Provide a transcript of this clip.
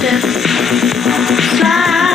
this? Fly